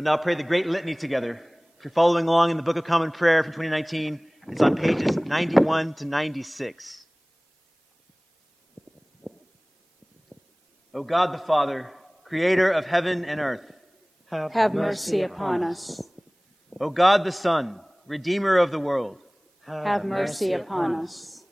We'll now pray the great litany together. If you're following along in the Book of Common Prayer for 2019, it's on pages 91 to 96. O God the Father, creator of heaven and earth, have, have mercy upon us. O God the Son, redeemer of the world, have mercy upon us.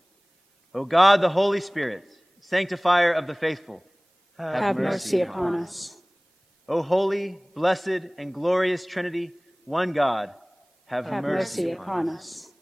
O God the Holy Spirit, sanctifier of the faithful, have mercy upon us. O holy, blessed, and glorious Trinity, one God, have, have mercy, mercy upon us.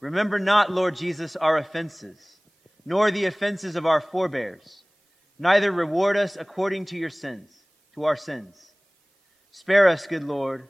Remember not, Lord Jesus, our offenses, nor the offenses of our forebears, neither reward us according to your sins, to our sins. Spare us, good Lord,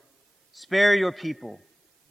spare your people,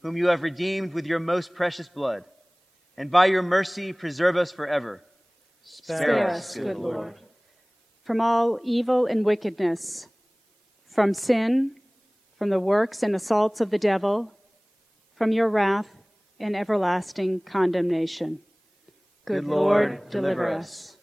whom you have redeemed with your most precious blood, and by your mercy preserve us forever. Spare, spare us, good Lord. From all evil and wickedness, from sin, from the works and assaults of the devil, from your wrath and everlasting condemnation. Good, Good Lord, Lord, deliver us.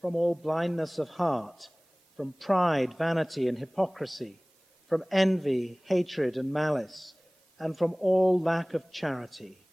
From all blindness of heart, from pride, vanity, and hypocrisy, from envy, hatred, and malice, and from all lack of charity.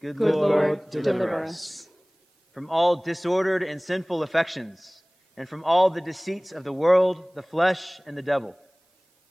Good, Good Lord, Lord, deliver us. From all disordered and sinful affections, and from all the deceits of the world, the flesh, and the devil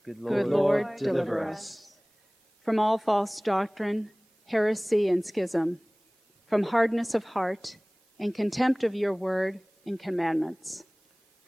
Good Lord, Good Lord deliver us. From all false doctrine, heresy, and schism, from hardness of heart and contempt of your word and commandments.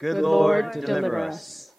Good, Good Lord, Lord deliver, deliver us.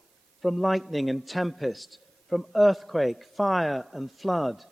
From lightning and tempest, from earthquake, fire, and flood,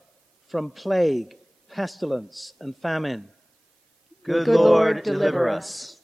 from plague, pestilence, and famine. Good, Good Lord, Lord deliver us.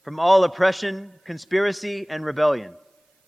From all oppression, conspiracy, and rebellion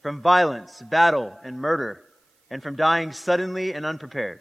from violence, battle, and murder, and from dying suddenly and unprepared.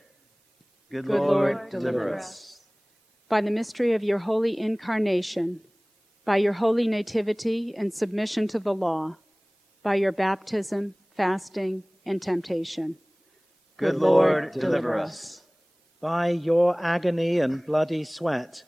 Good, Good Lord, Lord, deliver us. By the mystery of your holy incarnation, by your holy nativity and submission to the law, by your baptism, fasting, and temptation. Good, Good Lord, Lord, deliver us. By your agony and bloody sweat,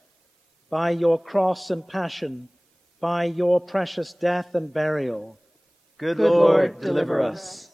by your cross and passion, by your precious death and burial, Good, Good Lord, Lord, deliver us.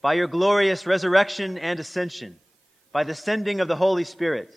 By your glorious resurrection and ascension, by the sending of the Holy Spirit,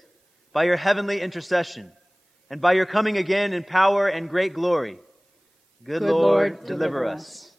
by your heavenly intercession, and by your coming again in power and great glory, good, Good Lord, Lord, deliver us.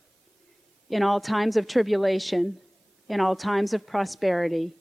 In all times of tribulation, in all times of prosperity,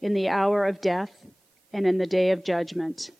in the hour of death, and in the day of judgment.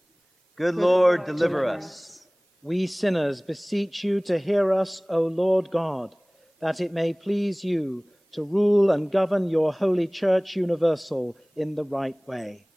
Good, Good Lord, Lord, deliver us. We sinners beseech you to hear us, O Lord God that it may please you to rule and govern your holy church universal in the right way.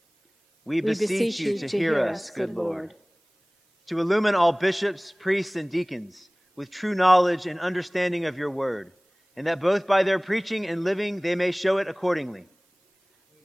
We, we beseech, you to, to hear us, good Lord. To illumine all bishops, priests, and deacons with true knowledge and understanding of your word, and that both by their preaching and living they may show it accordingly.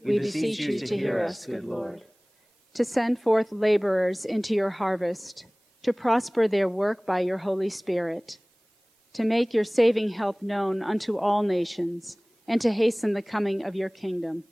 We, we beseech, beseech you to, to hear us, good Lord. To send forth laborers into your harvest, to prosper their work by your Holy Spirit to make your saving help known unto all nations, and to hasten the coming of your kingdom.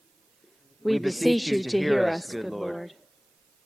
We, we beseech, beseech you to, to hear us, good Lord. Lord.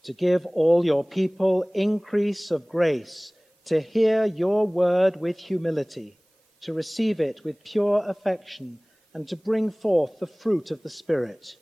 To give all your people increase of grace, to hear your word with humility, to receive it with pure affection, and to bring forth the fruit of the Spirit.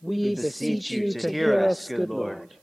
We, we beseech you to, to hear us, good Lord.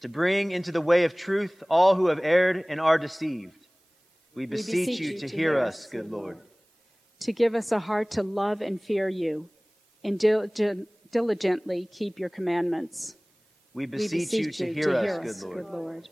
To bring into the way of truth all who have erred and are deceived we beseech, we beseech you, to, to hear us, good Lord. To give us a heart to love and fear you, and dil- diligently keep your commandments. We beseech, we beseech you, to, hear, to hear us, us, good, Lord. good Lord.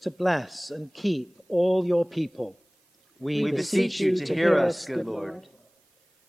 To bless and keep all your people. We, we beseech, beseech you to, hear us, good Lord. Lord.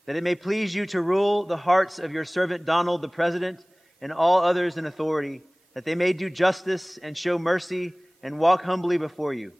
That it may please you to rule the hearts of your servant Donald, the President, and all others in authority, that they may do justice and show mercy and walk humbly before you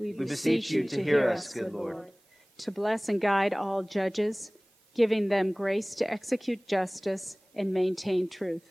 we, we beseech you to hear us, good Lord. To bless and guide all judges, giving them grace to execute justice and maintain truth.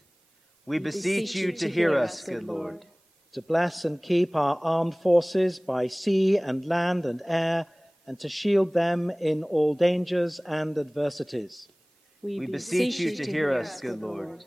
We beseech you to hear us, good Lord. To bless and keep our armed forces by sea and land and air, and to shield them in all dangers and adversities. We, beseech you to hear us, good Lord.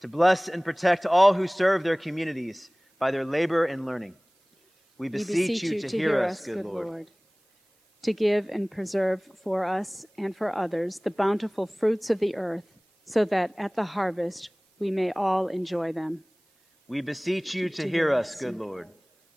To bless and protect all who serve their communities by their labor and learning. We beseech, you, to, hear us, good Lord. Lord. To give and preserve for us and for others the bountiful fruits of the earth, so that at the harvest we may all enjoy them. We beseech you to hear us, good Lord.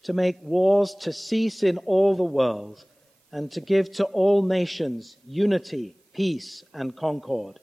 To make wars to cease in all the world, and to give to all nations unity, peace, and concord.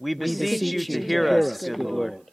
We beseech, you to hear us, good Lord.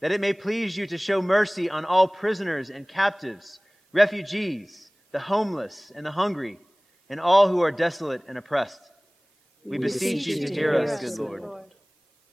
That it may please you to show mercy on all prisoners and captives, refugees, the homeless and the hungry, and all who are desolate and oppressed. We, beseech, you to hear us, good Lord.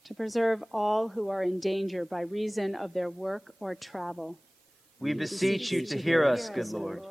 To preserve all who are in danger by reason of their work or travel. We beseech you to hear us, good Lord.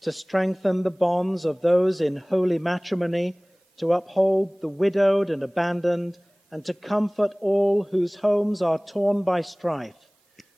To strengthen the bonds of those in holy matrimony, to uphold the widowed and abandoned, and to comfort all whose homes are torn by strife.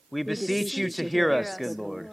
We beseech you to hear us, good Lord.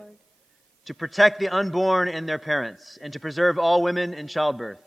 To protect the unborn and their parents, and to preserve all women in childbirth.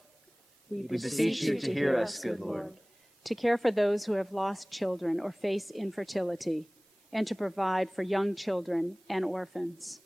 We beseech you to hear us, good Lord. To care for those who have lost children or face infertility, and to provide for young children and orphans.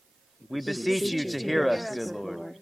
We beseech you to hear us, good Lord.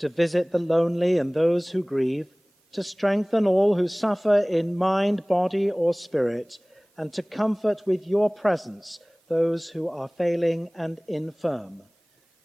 To visit the lonely and those who grieve, to strengthen all who suffer in mind, body, or spirit, and to comfort with your presence those who are failing and infirm.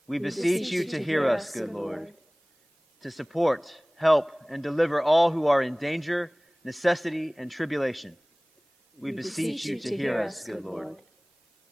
We beseech you to hear us, good Lord. To support, help, and deliver all who are in danger, necessity, and tribulation. We beseech you to hear us, good Lord.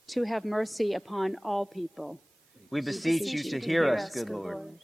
To have mercy upon all people. We beseech you to hear us, good Lord.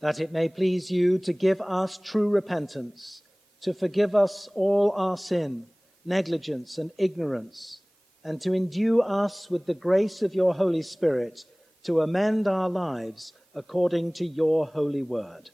That it may please you to give us true repentance, to forgive us all our sin, negligence, and ignorance, and to endue us with the grace of your Holy Spirit to amend our lives according to your holy word.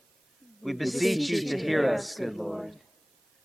We beseech you to hear us, good Lord.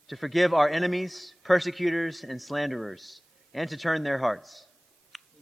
To forgive our enemies, persecutors, and slanderers, and to turn their hearts.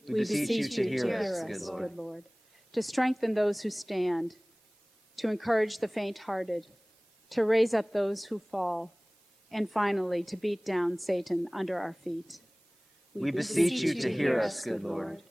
We, beseech, you to hear us, good Lord. good Lord. To strengthen those who stand, to encourage the faint hearted, to raise up those who fall, and finally to beat down Satan under our feet. We beseech you to hear us, good Lord.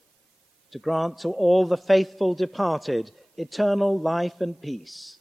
To grant to all the faithful departed eternal life and peace.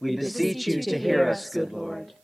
We beseech you to hear us, good Lord.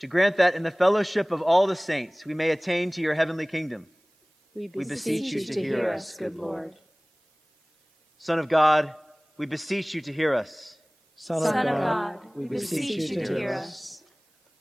To grant that in the fellowship of all the saints we may attain to your heavenly kingdom. We beseech you to hear us, good Lord. Son of God, we beseech you to hear us. Son of God, we beseech you to hear us.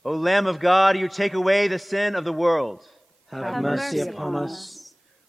O Lamb of God, you take away the sin of the world. Have mercy upon us.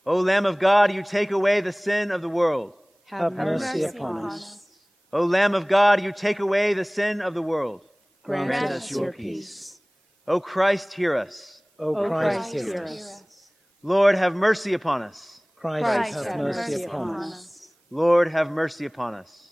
O Lamb of God, you take away the sin of the world. Have mercy upon us. O Lamb of God, you take away the sin of the world. Grant us your peace. O Christ, hear us. O Christ, hear us. Lord, have mercy upon us. Christ, have mercy upon us. Lord, have mercy upon us.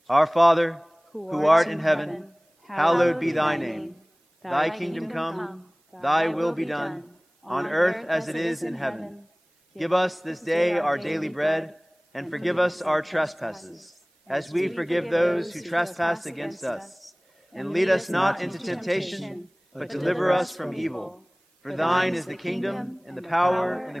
Our Father, who art in heaven, hallowed be thy name. Thy kingdom come, thy will be done, on earth as it is in heaven. Give us this day our daily bread, and forgive us our trespasses, as we forgive those who trespass against us. And lead us not into temptation, but deliver us from evil. For thine is the kingdom, and the power, and the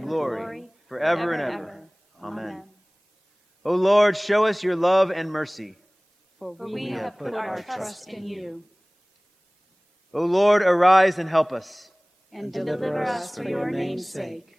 glory, forever and ever. Amen. O Lord, show us your love and mercy. For we have put our trust in you. O Lord, arise and help us. And deliver us for your name's sake.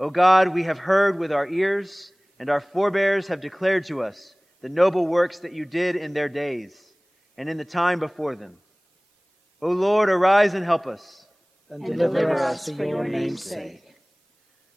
O God, we have heard with our ears, and our forebears have declared to us the noble works that you did in their days and in the time before them. O Lord, arise and help us. And deliver us for your name's sake.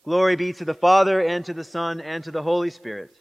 Glory be to the Father, and to the Son, and to the Holy Spirit,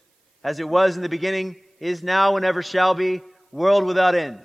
as it was in the beginning, is now, and ever shall be, world without end.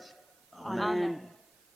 Amen.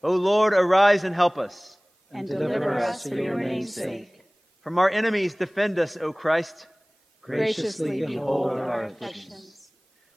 O Lord, arise and help us. And deliver us for your name's sake. From our enemies, defend us, O Christ. Graciously behold our afflictions.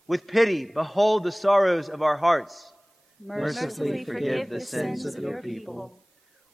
With pity, behold the sorrows of our hearts. Mercifully forgive the sins of your people.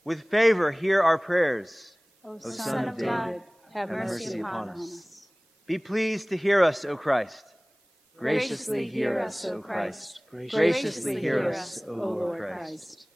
With favor, hear our prayers. O Son of David, have mercy mercy upon upon us. us. Be pleased to hear us, O Christ. Graciously hear us, O Christ. Graciously hear us, O Lord Christ.